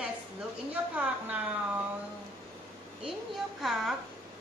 let's look in your park now. In your park,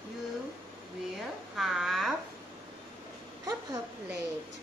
you will have pepper plate,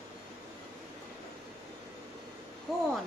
corn,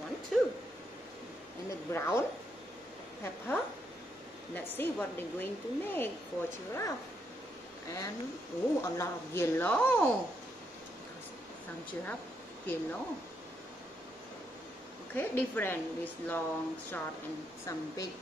one, two, and the brown pepper. Let's see what they're going to make for giraffe. And oh, a lot of yellow. Some giraffe yellow. Okay, different. This long, short, and some big.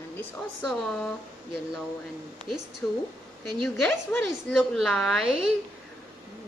And this also yellow, and this two. Can you guess what it look like?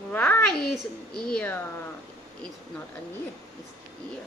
Right, it's ear. It's not an ear. It's ear.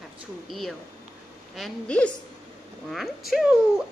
Have two ear. And this one, two.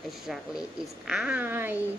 Exactly, it's eye.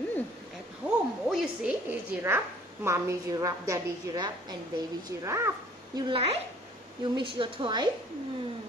Mm, at home, oh, you see, it's giraffe. Mommy giraffe, daddy giraffe, and baby giraffe. You like? You miss your toy? Mm.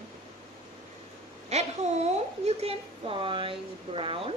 At home, you can find brown.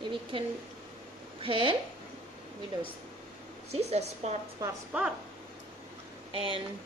Maybe can paint with those see the spot, spot, spot. And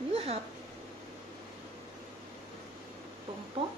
you have pom pom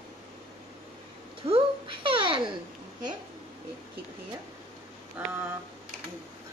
two pen. Okay, it keep here. Uh,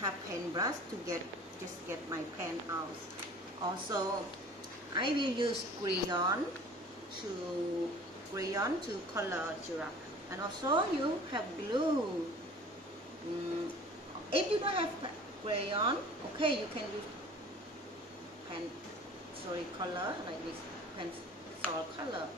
have pen brush to get just get my pen out. Also, I will use crayon to crayon to color giraffe. And also you have glue. Mm, if you don't have crayon, okay, you can use pen, sorry, color like this, pencil color,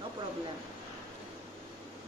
no problem.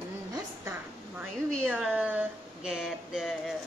Mm, let's. I will get the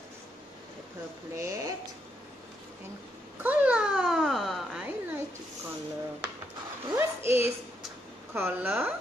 paper plate color. I like to color. What is color?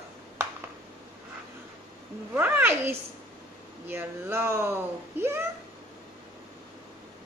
Rice. Yellow. Yeah.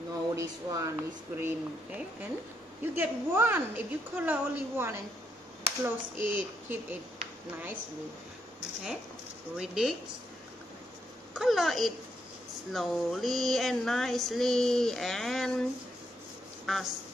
No, this one is green. Okay, and you get one. If you color only one and close it, keep it nicely. Okay, it. Color it slowly and nicely and as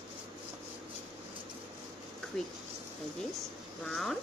like this round.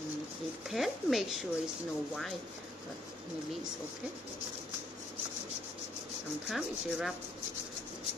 Mm, it can make sure it's no white but maybe it's okay. Sometimes it's a wrap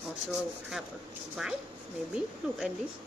also have a white maybe. Look at this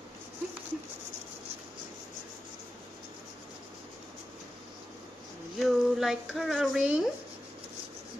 you like coloring?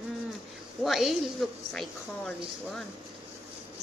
Mm. what it looks like call this one.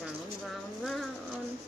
Round round round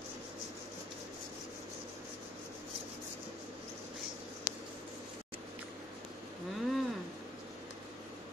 mm.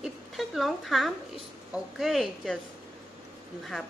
It take long time it's okay just you have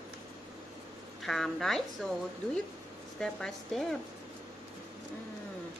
time right? So do it step by step. Mm.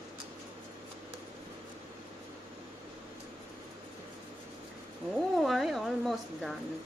oh I almost done.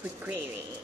Quickly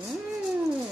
mm.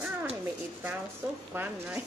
wow it made it sound so fun right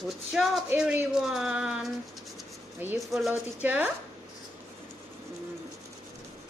Good job, everyone. Are you follow teacher? Mm,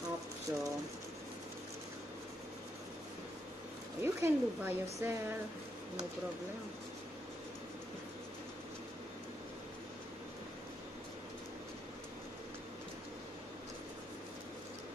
hope so. You can do by yourself, no problem.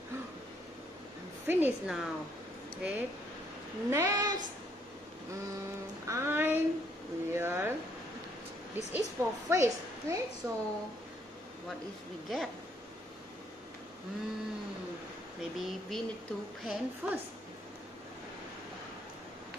I'm finished now. Okay. Next, um, I will this is for face okay so what is we get? Mm, maybe we need to paint first.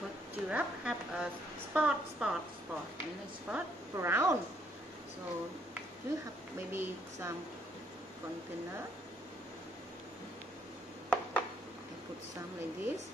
But giraffe have a spot spot spot? And a spot brown. So you have maybe some container? I put some like this.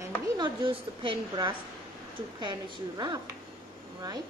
And we not use the paintbrush to paint a giraffe, right?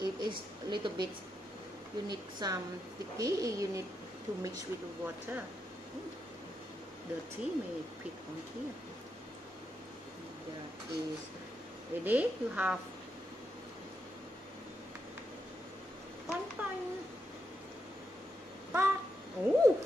It is a little bit, you need some sticky, you need to mix with the water. Dirty may pick on here. There is ready. You have Boing, boing. Ba. Oh.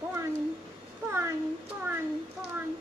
Boing, boing, boing, boing,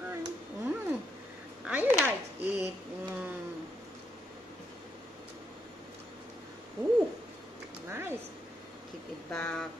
boing. Mm. I like it. Mm. Ooh, nice. Keep it back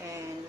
and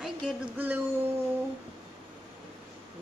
I get glue.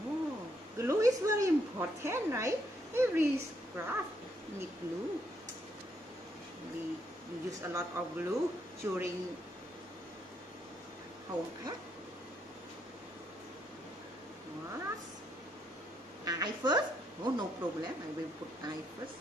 Oh, glue is very important, right? Every craft need glue. We, use a lot of glue during home pack. What? Eye first? Oh, no problem. I will put eye first.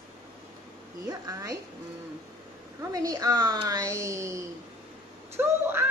Here, eye. Mm. How many eye? Two eye.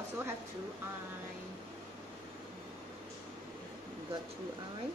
Also have two eye. Got two eye.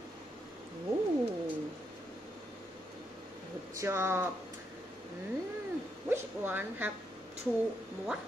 Ooh. Good job. Mm. Which one have two more?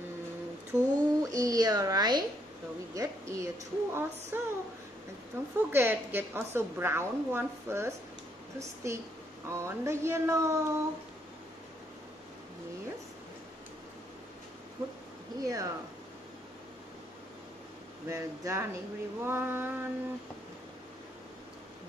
Mm, two ear, right? So we get ear two also. And don't forget, get also brown one first to stick on the yellow. Yes. Put here. Well done, everyone.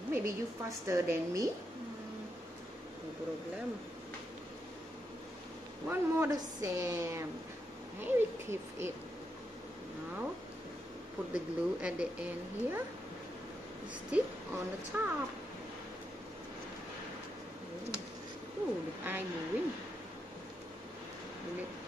Maybe you faster than me. Hmm. No problem. One more the same. Maybe keep it. Now, put the glue at the end here. Stick on the top. Oh, the eye moving.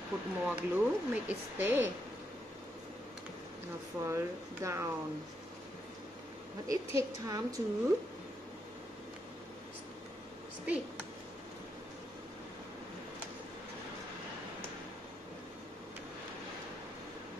Put more glue, make it stay. Not fall down. But it take time to stick.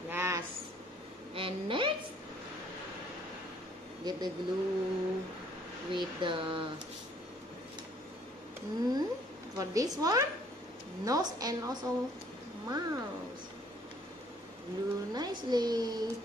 Yes. And next, get the glue with the mm, for this one nose and also mouth glue nicely.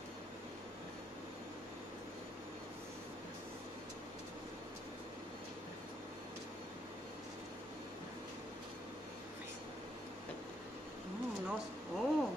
Oh nose oh.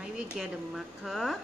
I will get a marker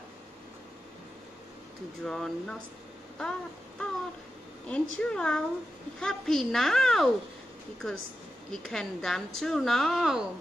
to draw nose dot dot and Churro happy now because he can done too now.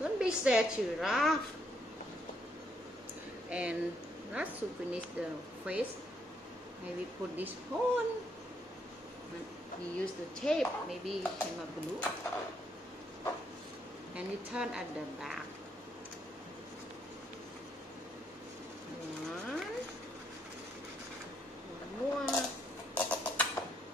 Don't be sad, giraffe. And last to finish the face, maybe put this on. You use the tape, maybe you cannot glue. And you turn at the back.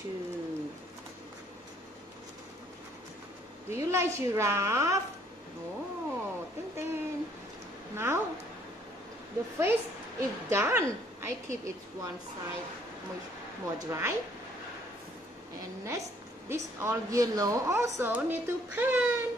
Two. Do you like giraffe? Oh, ding ding. Now, the face is done. I keep it one side more, more dry. And next, this all yellow also need to paint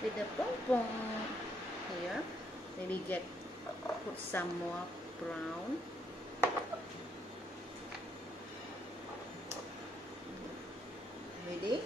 with the pom pom here. Maybe get put some more brown. Ready?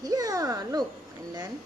Here, look, and then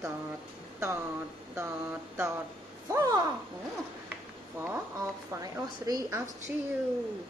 dot, dot, dot, dot, four. Oh, four or five or three after you.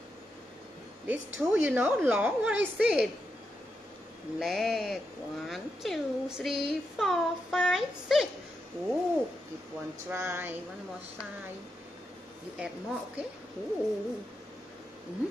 This two, you know, long what I said. Leg, one, two, three, four, five, six. Oh, give one try, one more side. You add more, okay? Ooh. Mm -hmm.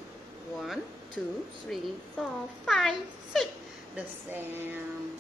One, two, three, four, five, six. The same.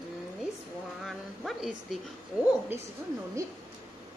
Mm, this one. What is the? Oh, this one no need.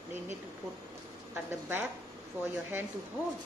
They need to put at the back for your hand to hold.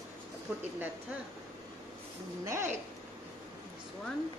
Put it later. Neck. This one.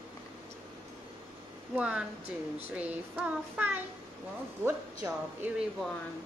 One, two, three, four, five. Well, good job, everyone.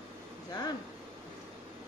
Done.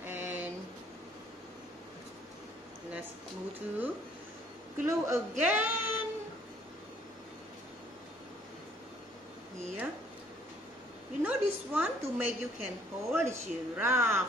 And let's move to glue again. Here. You know this one to make you can hold giraffe.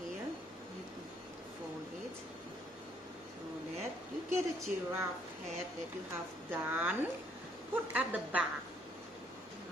here you fold it you get a giraffe head that you have done. Put at the back.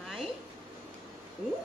Right? Ooh.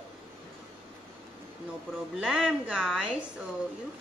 no problem guys. So you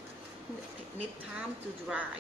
need time to dry.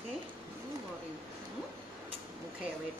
Okay? Don't worry. Okay wait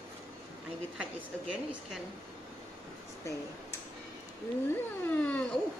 I will touch it again it can stay. Mm. Ooh.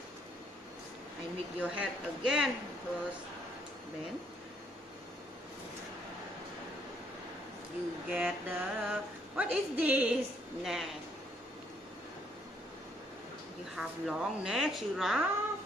I need your head again because then you get the what is this? Neck you have long neck giraffe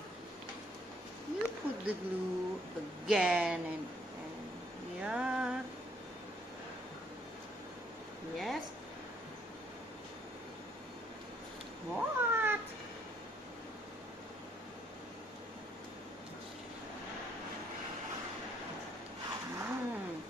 you put the glue again and, and yeah. Yes. What mm.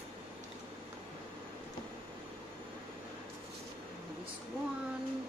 this one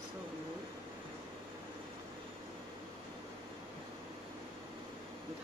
so good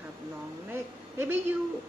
have long neck maybe you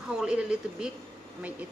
hold it a little bit make it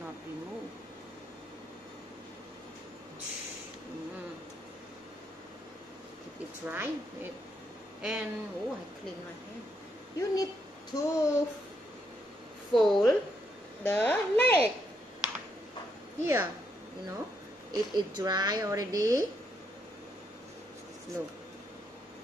not remove mm. keep it dry and oh I clean my hand you need to fold the leg. Here you know it it dry already. Look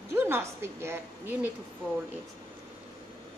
do not stick yet. You need to fold it.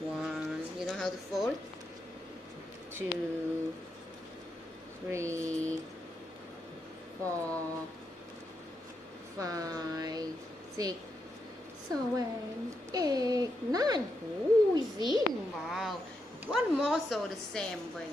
One. You know how to fold? Two. Three. Four. Five. Six. Seven. Eight. Nine. Ooh, easy wow. One more so the same way.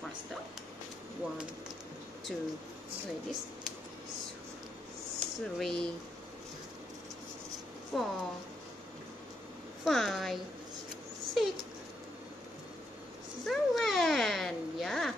Faster. One two like this. Three four five six. Seven yeah.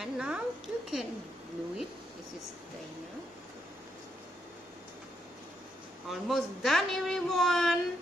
And now you can glue it. This is stay almost done everyone.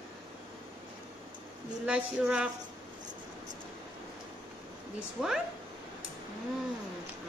You like syrup this one? Mm,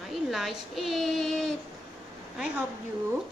I like it. I hope you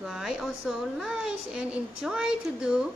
guys also like and enjoy to do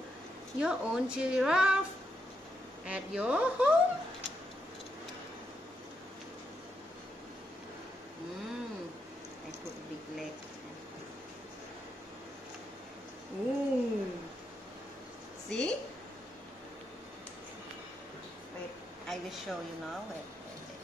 your own giraffe at your home mm, I put big leg Ooh. See? Wait, I will show you now. Wait, wait,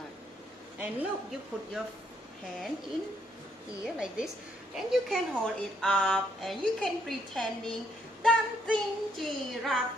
wait. And look, you put your hand in here like this, and you can hold it up, and you can pretending dancing giraffe.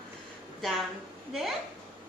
Done. Then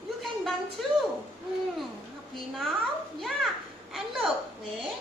you can dance too. Hmm, happy now? Yeah. And look, wait.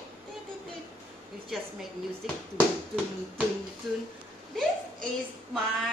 You just make music. This is my